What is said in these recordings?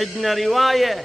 عندنا رواية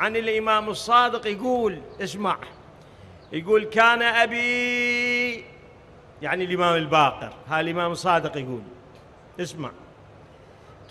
عن الإمام الصادق يقول اسمع يقول كان أبي يعني الإمام الباقر هذا الإمام الصادق يقول اسمع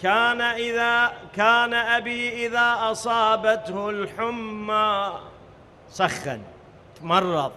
كان إذا كان أبي إذا أصابته الحمى سخن تمرض.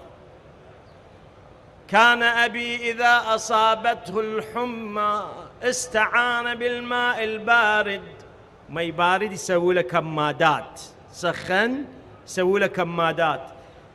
كان أبي إذا أصابته الحمى استعان بالماء البارد. ماء بارد يسوي له كمادات سخن يسوي له كمادات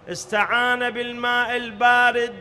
استعان بالماء البارد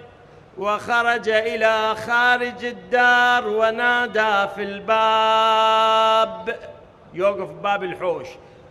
وخرج إلى خارج الدار ونادى في الباب. يوقف باب الحوش.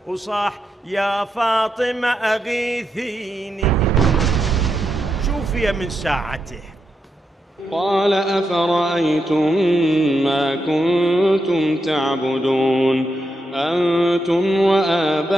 وصاح يا فاطمة أغيثيني. شوفي من ساعته. قال أفرأيتم ما كنتم تعبدون؟ أنتم وآباؤكم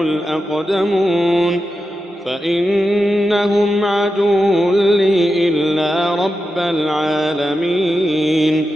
الأقدمون فإنهم عدو لي إلا رب العالمين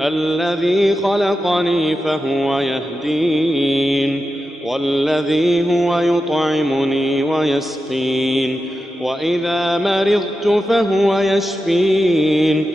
الذي خلقني فهو يهدين والذي هو يطعمني ويسقين وإذا مرضت فهو يشفين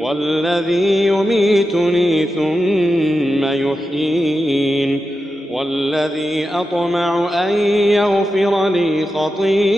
والذي يميتني ثم يحيين والذي أطمع أن يغفر لي خطيئتي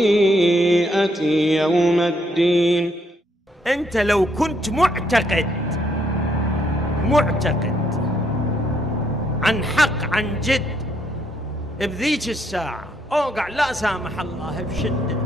يوم الدين. أنت لو كنت معتقد معتقد عن حق عن جد بذيك الساعة أوقع لا سامح الله بشدة.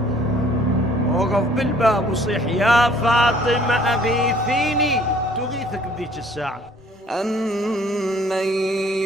وقف بالباب وصيح يا فاطمة أغيثيني تغيثك بذيك الساعة. أمن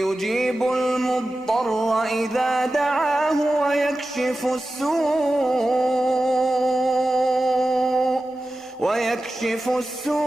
يجيب المضطر إذا دعاه ويكشف السوء ويكشف السوء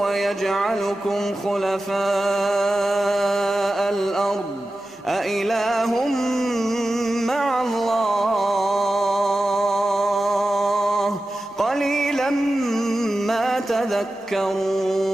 ويجعلكم خلفاء.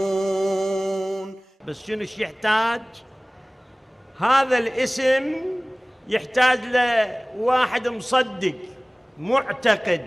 تذكرون بس شنو يحتاج؟ هذا الاسم يحتاج لواحد مصدق معتقد.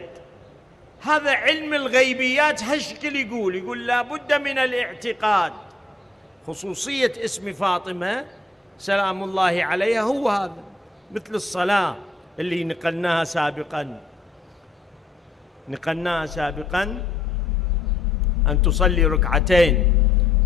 هذا علم الغيبيات هالشكل يقول يقول لابد من الاعتقاد. خصوصية اسم فاطمة سلام الله عليها هو هذا مثل الصلاة اللي نقلناها سابقا. نقلناها سابقا أن تصلي ركعتين.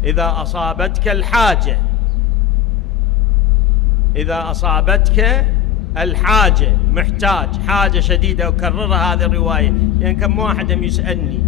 إذا أصابتك الحاجة. إذا أصابتك الحاجة. محتاج. حاجة شديدة. أكررها هذه الرواية. لأن كم واحد يسألني.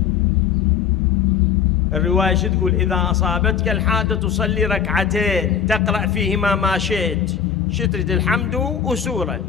الرواية شو تقول؟ إذا أصابتك الحاجة تصلي ركعتين. تقرأ فيهما ما شئت. شو تريد؟ الحمد وسورة.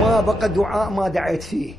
ما بقى دعاء ما دعيت فيه.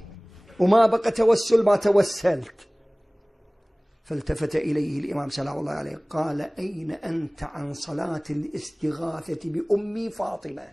وما بقى توسل ما توسلت. فالتفت إليه الإمام سلام الله عليه قال أين أنت عن صلاة الاستغاثة بأمي فاطمة?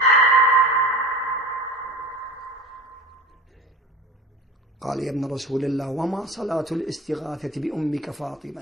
قال يا ابن رسول الله وما صلاة الاستغاثة بأمك فاطمة؟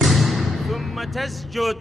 ثم تسجد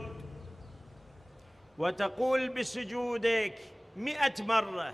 وتقول بسجودك مئة مرة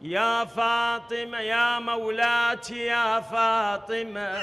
يا فاطمة يا مولاتي يا فاطمة.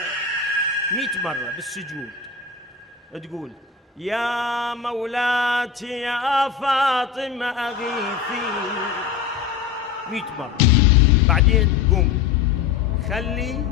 مئة مرة بالسجود. تقول يا مولاتي يا فاطمة أغيثي مئة مرة. بعدين قم خلي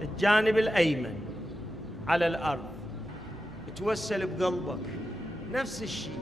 الجانب الأيمن على الأرض. توسل بقلبك. نفس الشيء.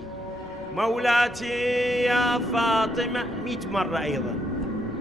مولاتي يا فاطمة مئة مرة أيضا.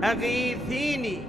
أغيثيني.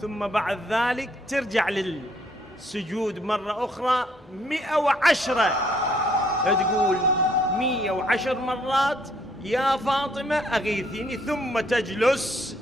ثم بعد ذلك ترجع للسجود مرة أخرى مئة وعشرة. تقول مئة وعشر مرات. يا فاطمة أغيثيني ثم تجلس.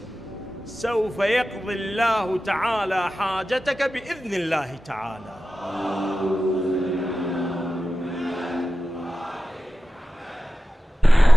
سوف يقضي الله تعالى حاجتك بإذن الله تعالى.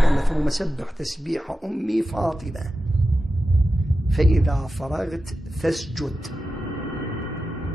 قال ثم سبح تسبيح أمي فاطمة. فإذا فرغت فاسجد.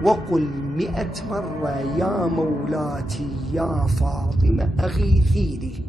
وقل مئة مرة يا مولاتي يا فاطمة أغيثيني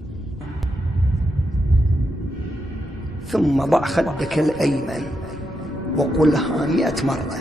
ثم ضع خدك الأيمن وقلها مئة مرة.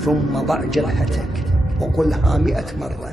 ثم ضع جبهتك وقلها مئة مرة.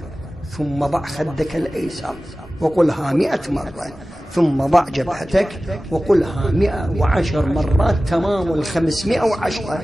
ثم ضع خدك الأيسر وقلها مئة مرة. ثم ضع جبهتك وقلها مئة وعشر مرات. تمام الخمسمائة وعشرة.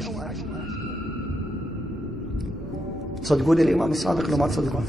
تصدقون الإمام الصادق لو ما تصدقون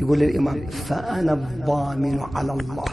يقول الإمام فأنا الضامن على الله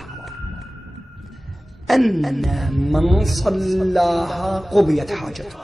أن من صلاها قضيت حاجته.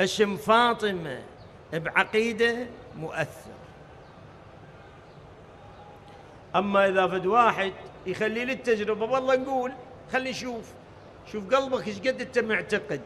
اسم فاطمة بعقيدة مؤثر أما إذا فد واحد يخلي لي التجربة والله نقول خلي نشوف شوف قلبك إيش قد أنت معتقد.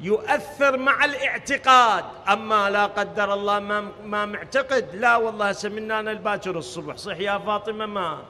يؤثر مع الاعتقاد. أما لا قدر الله ما ما معتقد لا والله سمنا أنا الباكر الصبح. صح يا فاطمة ما؟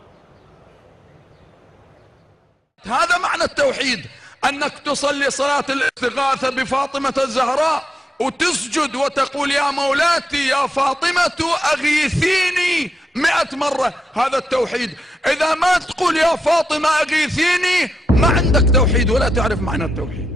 هذا معنى التوحيد أنك تصلي صلاة الاستغاثة بفاطمة الزهراء وتسجد وتقول يا مولاتي يا فاطمة أغيثيني مئة مرة هذا التوحيد. إذا ما تقول يا فاطمة اغيثيني ما عندك توحيد ولا تعرف معنى التوحيد.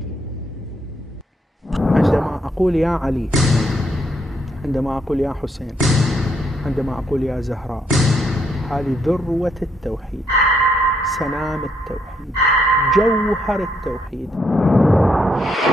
عندما أقول يا علي عندما أقول يا حسين عندما أقول يا زهراء هذه ذروة التوحيد سنام التوحيد جوهر التوحيد.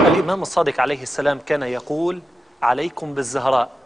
الإمام الصادق عليه السلام كان يقول عليكم بالزهراء.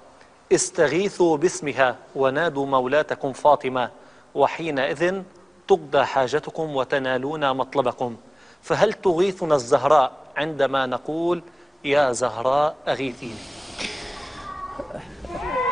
استغيثوا باسمها ونادوا مولاتكم فاطمة وحينئذ تقضى حاجتكم وتنالون مطلبكم. فهل تغيثنا الزهراء عندما نقول يا زهراء أغيثيني؟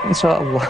إن شاء الله.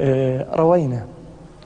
آه، روينا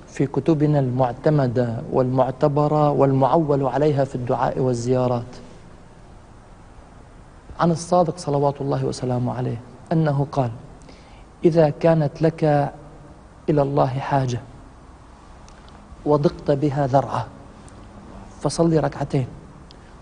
في كتبنا المعتمدة والمعتبرة والمعول عليها في الدعاء والزيارات. عن الصادق صلوات الله وسلامه عليه. أنه قال إذا كانت لك إلى الله حاجة وضقت بها ذرعة فصلي ركعتين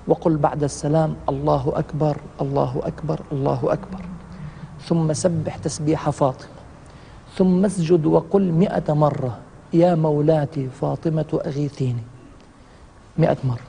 وقل بعد السلام الله أكبر الله أكبر الله أكبر. ثم سبح تسبيح فاطمة. ثم اسجد وقل مئة مرة يا مولاتي فاطمة أغيثيني. مئة مرة.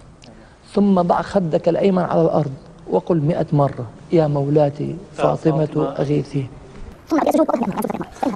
ثم ضع خدك الأيمن على الأرض وقل مئة مرة يا مولاتي فاطمة أغيثيني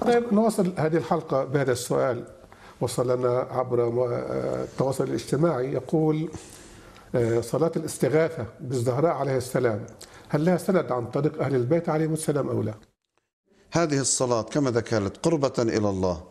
طيب نواصل هذه الحلقة بهذا السؤال. وصل لنا عبر التواصل الاجتماعي يقول آه، صلاة الاستغاثة بالزهراء عليه السلام هل لها سند عن طريق أهل البيت عليهم السلام أو لا؟ هذه الصلاة كما ذكرت قربة إلى الله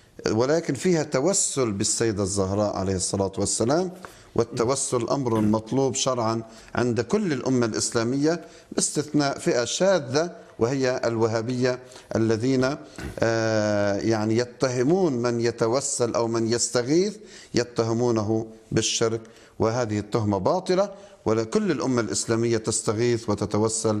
ولكن فيها توسل بالسيدة الزهراء عليه الصلاة والسلام والتوسل أمر مطلوب شرعا عند كل الأمة الإسلامية باستثناء فئة شاذة وهي الوهابية الذين آه، يعني يتهمون من يتوسل أو من يستغيث يتهمونه بالشرك. وهذه التهمة باطلة ولكل الأمة الإسلامية تستغيث وتتوسل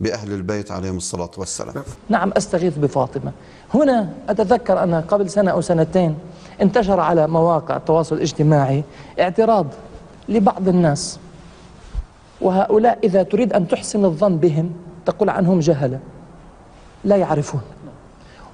بأهل البيت عليهم الصلاة والسلام. نعم أستغيث بفاطمة. هنا أتذكر أن قبل سنة أو سنتين انتشر على مواقع التواصل الاجتماعي اعتراض لبعض الناس. وهؤلاء إذا تريد أن تحسن الظن بهم تقول عنهم جهلة. لا يعرفون.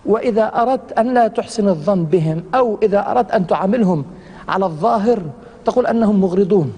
وإذا أردت أن لا تحسن الظن بهم أو إذا أردت أن تعاملهم على الظاهر تقول أنهم مغرضون.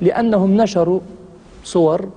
لأنهم نشروا صور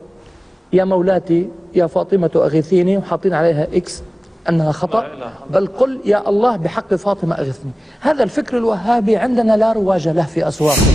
يا مولاتي يا فاطمة أغثيني وحاطين عليها X أنها خطأ. بل قل يا الله بحق فاطمة أغثني هذا الفكر الوهابي عندنا لا رواج له في أسواقنا.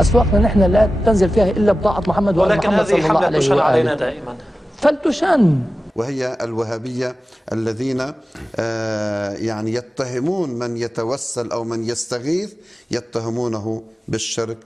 أسواقنا نحن لا تنزل فيها إلا بضاعة محمد وآل ولكن محمد هذه صلى الله حملة عليه تشن علينا وآله. دائما. فلتشان وهي الوهابية الذين آه، يعني يتهمون من يتوسل أو من يستغيث يتهمونه بالشرك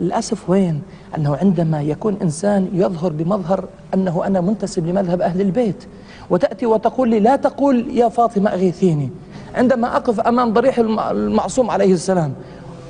للأسف وين؟ أنه عندما يكون إنسان يظهر بمظهر أنه أنا منتسب لمذهب أهل البيت وتأتي وتقول لي لا تقول يا فاطمة أغيثيني عندما أقف أمام ضريح الم- المعصوم عليه السلام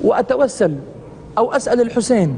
وأتوسل أو أسأل الحسين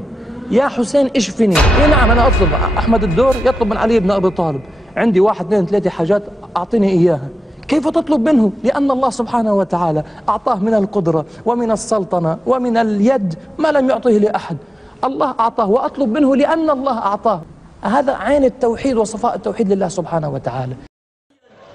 يا حسين اشفني اي نعم أنا أطلب أحمد الدور يطلب من علي بن أبي طالب عندي واحد اثنين ثلاثة حاجات أعطيني إياها. كيف تطلب منه؟ لأن الله سبحانه وتعالى أعطاه من القدرة ومن السلطنة ومن اليد ما لم يعطه لأحد. الله أعطاه وأطلب منه لأن الله أعطاه. هذا عين التوحيد وصفاء التوحيد لله سبحانه وتعالى.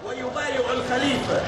ويبايع الخليفة.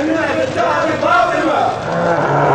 إنها بتعرف فاطمة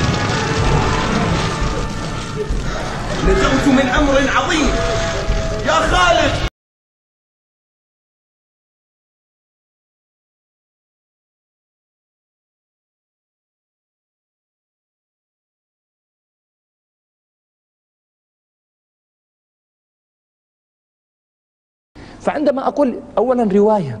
فعندما أقول أولا رواية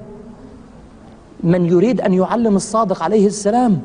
من يريد أن يعلم الصادق عليه السلام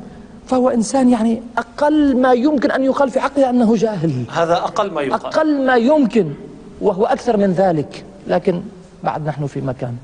فهو إنسان يعني أقل ما يمكن أن يقال في حقه أنه جاهل. هذا أقل ما يقال. أقل ما يمكن وهو أكثر من ذلك. لكن بعد نحن في مكان.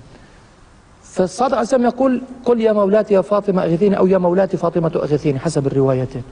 فالصادق عليه السلام يقول قل يا مولاتي يا فاطمة أغثيني أو يا مولاتي فاطمة أغثيني حسب الروايتين.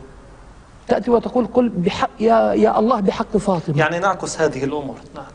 تأتي وتقول قل بحق يا, يا الله بحق فاطمة. يعني نعكس هذه الأمور. نعم.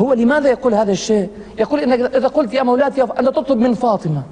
هو لماذا يقول هذا الشيء؟ يقول إنك إذا قلت يا مولاتي أنت تطلب من فاطمة.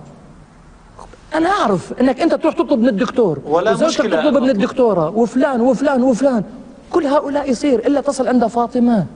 أنا أعرف إنك أنت تروح تطلب من الدكتور. ولا وزوجتك مشكلة. تطلب من. الدكتورة. وفلان وفلان وفلان. كل هؤلاء يصير إلا تصل عند فاطمة.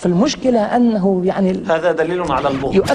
فالمشكلة أنه يعني هذا دليل على البغض.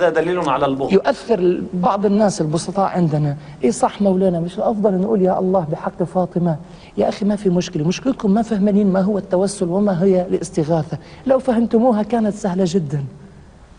هذا دليل على البغض. يؤثر بعض الناس البسطاء عندنا. اي صح مولانا مش الأفضل نقول يا الله بحق فاطمة يا أخي ما في مشكلة مشكلتكم ما فهمانين ما هو التوسل وما هي الاستغاثة. لو فهمتموها كانت سهلة جدا.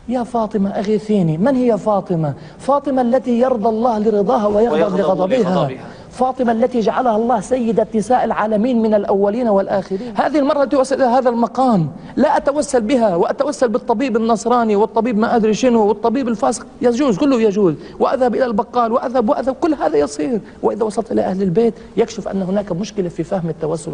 يا فاطمة أغيثيني من هي فاطمة؟ فاطمة التي يرضى الله لرضاها ويغضب لغضبها. فاطمة التي جعلها الله سيدة نساء العالمين من الأولين والآخرين. هذه المرة التي وصلت إلى هذا المقام لا أتوسل بها وأتوسل بالطبيب النصراني والطبيب ما أدري شنو والطبيب الفاسق. يجوز كله يجوز. وأذهب إلى البقال وأذهب وأذهب. كل هذا يصير. وإذا وصلت إلى أهل البيت يكشف أن هناك مشكلة في فهم التوسل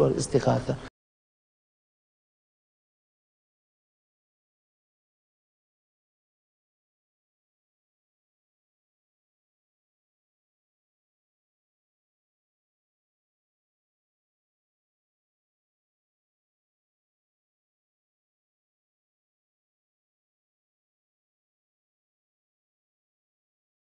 والاستغاثة.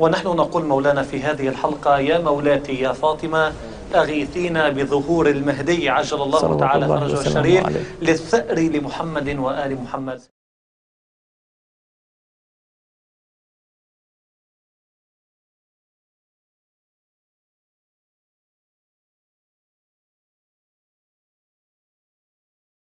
ونحن نقول مولانا في هذه الحلقة يا مولاتي يا فاطمة أغيثينا بظهور المهدي عجل الله تعالى فرجه الشريف. للثأر لمحمد وآل محمد